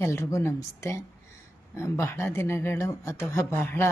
ಎಲ್ರಿಗೂ ನಮಸ್ತೆ. ಬಹಳ ದಿನಗಳು ಅಥವಾ ಬಹಳ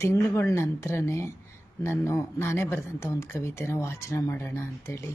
ತಿಂಗಳುಗಳ ನಂತರನೇ ನಾನು, ನಾನೇ ಬರೆದಂಥ ಒಂದು ಕವಿತೆನ ವಾಚನ ಮಾಡೋಣ ಅಂಥೇಳಿ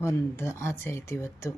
ಒಂದು ಆಸೆ ಐತಿ ಇವತ್ತು.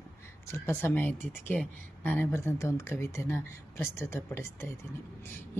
ಸ್ವಲ್ಪ ಸಮಯ ಇದ್ದಿದ್ದಕ್ಕೆ ನಾನೇ ಬರೆದಂಥ ಒಂದು ಕವಿತೆನ ಪ್ರಸ್ತುತಪಡಿಸ್ತಾ ಇದ್ದೀನಿ.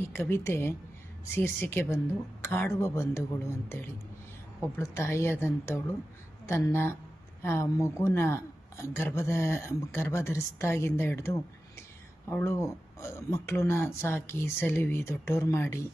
ಈ ಕವಿತೆ ಶೀರ್ಷಿಕೆ ಬಂದು, ಕಾಡುವ ಬಂಧುಗಳು ಅಂತೇಳಿ. ಒಬ್ಬಳು ತಾಯಿಯಾದಂಥವಳು ತನ್ನ ಮಗುನ ಗರ್ಭದ ಗರ್ಭ ಧರಿಸ್ದಾಗಿಂದ ಹಿಡಿದು ಅವಳು ಮಕ್ಕಳನ್ನ ಸಾಕಿ, ಸಲಿವಿ ದೊಡ್ಡವ್ರು ಮಾಡಿ,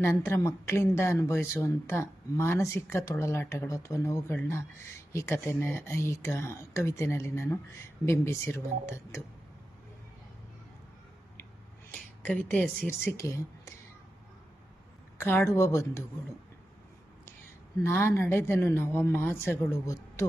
ನಂತರ ಮಕ್ಕಳಿಂದ ಅನುಭವಿಸುವಂಥ ಮಾನಸಿಕ ತೊಳಲಾಟಗಳು ಅಥವಾ ನೋವುಗಳನ್ನ ಈ ಕಥೆನ ಈ ಕ, ಕವಿತೆನಲ್ಲಿ ನಾನು ಬಿಂಬಿಸಿರುವಂಥದ್ದು. ಕವಿತೆಯ ಶೀರ್ಷಿಕೆ, ಕಾಡುವ ಬಂಧುಗಳು. ನಾ ನಡೆದನು ನವಮಾಸಗಳು ಹೊತ್ತು,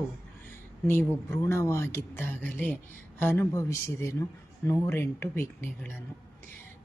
ನೀವು ಭ್ರೂಣವಾಗಿದ್ದಾಗಲೇ ಅನುಭವಿಸಿದೆನು ನೂರೆಂಟು ವಿಘ್ನೆಗಳನ್ನು.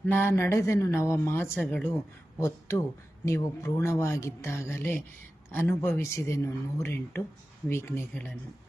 ನಾ ನಡೆದನು ನವಮಾಸಗಳು ಹೊತ್ತು ನೀವು ಭ್ರೂಣವಾಗಿದ್ದಾಗಲೇ ಅನುಭವಿಸಿದೆನು ನೂರೆಂಟು ವಿಘ್ನೆಗಳನ್ನು.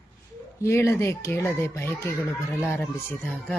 ಹೇಳದೆ ಕೇಳದೆ ಬಯಕೆಗಳು ಬರಲಾರಂಭಿಸಿದಾಗ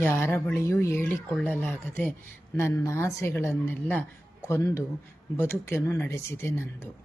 ಯಾರ ಬಳಿಯೂ ಹೇಳಿಕೊಳ್ಳಲಾಗದೆ ನನ್ನ ಆಸೆಗಳನ್ನೆಲ್ಲ ಕೊಂದು ಬದುಕನ್ನು ನಡೆಸಿದೆ ನಂದು.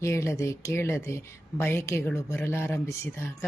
ಹೇಳದೆ ಕೇಳದೆ ಬಯಕೆಗಳು ಬರಲಾರಂಭಿಸಿದಾಗ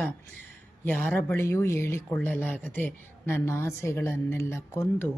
ಯಾರ ಬಳಿಯೂ ಹೇಳಿಕೊಳ್ಳಲಾಗದೆ ನನ್ನ ಆಸೆಗಳನ್ನೆಲ್ಲ ಕೊಂದು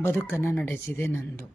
ಬದುಕನ್ನು ನಡೆಸಿದೆ ನಂದು.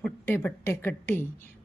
ಹೊಟ್ಟೆ ಬಟ್ಟೆ ಕಟ್ಟಿ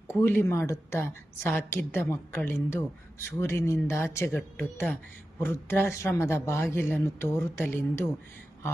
ಕೂಲಿ ಮಾಡುತ್ತಾ ಸಾಕಿದ್ದ ಮಕ್ಕಳಿಂದು ಸೂರಿನಿಂದಾಚೆಗಟ್ಟುತ್ತಾ ವೃದ್ಧಾಶ್ರಮದ ಬಾಗಿಲನ್ನು ತೋರುತ್ತಲಿಂದು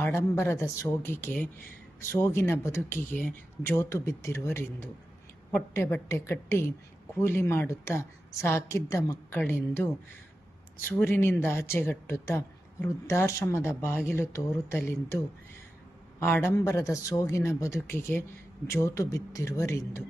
ಆಡಂಬರದ ಸೋಗಿಗೆ, ಸೋಗಿನ ಬದುಕಿಗೆ ಜೋತು ಬಿದ್ದಿರುವರಿಂದು ಹೊಟ್ಟೆ ಬಟ್ಟೆ ಕಟ್ಟಿ ಕೂಲಿ ಮಾಡುತ್ತಾ ಸಾಕಿದ್ದ ಮಕ್ಕಳೆಂದು ಸೂರಿನಿಂದ ಆಚೆಗಟ್ಟುತ್ತಾ ವೃದ್ಧಾಶ್ರಮದ ಬಾಗಿಲು ತೋರುತ್ತಲಿಂದು ಆಡಂಬರದ ಸೋಗಿನ ಬದುಕಿಗೆ ಜೋತು ಬಿದ್ದಿರುವರಿಂದು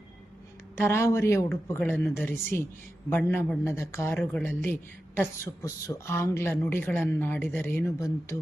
ತರಾವರಿಯ ಉಡುಪುಗಳನ್ನು ಧರಿಸಿ ಬಣ್ಣ ಬಣ್ಣದ ಕಾರುಗಳಲ್ಲಿ ಟಸ್ಸು ಪುಸ್ಸು ಆಂಗ್ಲ ನುಡಿಗಳನ್ನಾಡಿದರೇನು ಬಂತು.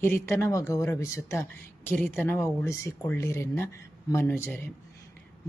ಹಿರಿತನವ ಗೌರವಿಸುತ್ತಾ ಕಿರಿತನವ ಉಳಿಸಿಕೊಳ್ಳಿರೆನ್ನ ಮನುಜರೆ.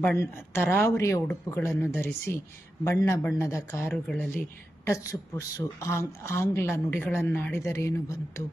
ಬಣ್ಣ, ತರಾವರಿಯ ಉಡುಪುಗಳನ್ನು ಧರಿಸಿ ಬಣ್ಣ ಬಣ್ಣದ ಕಾರುಗಳಲ್ಲಿ ಟಸ್ಸು ಪುಸ್ಸು ಆಂಗ್ ಆಂಗ್ಲ ನುಡಿಗಳನ್ನಾಡಿದರೇನು ಬಂತು?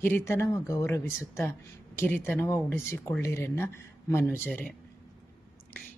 ಹಿರಿತನವ ಗೌರವಿಸುತ್ತಾ ಕಿರಿತನವ ಉಳಿಸಿಕೊಳ್ಳಿರೆನ್ನ ಮನುಜರೆ.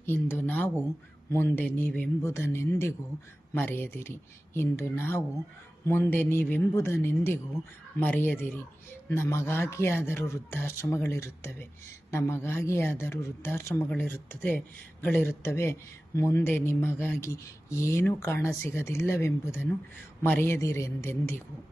ಇಂದು ನಾವು ಮುಂದೆ ನೀವೆಂಬುದನ್ನೆಂದಿಗೂ ಮರೆಯದಿರಿ. ಇಂದು ನಾವು ಮುಂದೆ ನೀವೆಂಬುದನ್ನೆಂದಿಗೂ ಮರೆಯದಿರಿ. ನಮಗಾಗಿಯಾದರೂ ವೃದ್ಧಾಶ್ರಮಗಳಿರುತ್ತವೆ. ನಮಗಾಗಿಯಾದರೂ ವೃದ್ಧಾಶ್ರಮಗಳಿರುತ್ತದೆ ಗಳಿರುತ್ತವೆ ಮುಂದೆ ನಿಮಗಾಗಿ ಏನೂ ಕಾಣಸಿಗದಿಲ್ಲವೆಂಬುದನ್ನು ಮರೆಯದಿರೆಂದೆಂದಿಗೂ.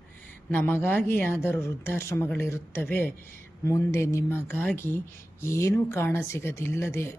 ನಮಗಾಗಿಯಾದರೂ ವೃದ್ಧಾಶ್ರಮಗಳಿರುತ್ತವೆ. ಮುಂದೆ ನಿಮಗಾಗಿ ಏನೂ ಕಾಣಸಿಗದಿಲ್ಲದೆ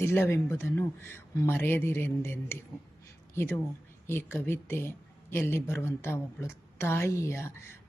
ದಿಲ್ಲವೆಂಬುದನ್ನು ಮರೆಯದಿರೆಂದೆಂದಿಗೂ. ಇದು ಈ ಕವಿತೆಯಲ್ಲಿ ಬರುವಂಥ ಒಬ್ಬಳು ತಾಯಿಯ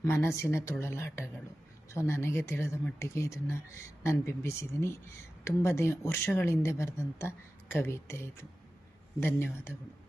ಮನಸ್ಸಿನ ತುಳಲಾಟಗಳು. ಸೊ ನನಗೆ ತಿಳಿದ ಮಟ್ಟಿಗೆ ಇದನ್ನು ನಾನು ಬಿಂಬಿಸಿದ್ದೀನಿ ತುಂಬ ದೇ ವರ್ಷಗಳ ಹಿಂದೆ ಬರೆದಂಥ ಕವಿತೆ ಇದು. ಧನ್ಯವಾದಗಳು.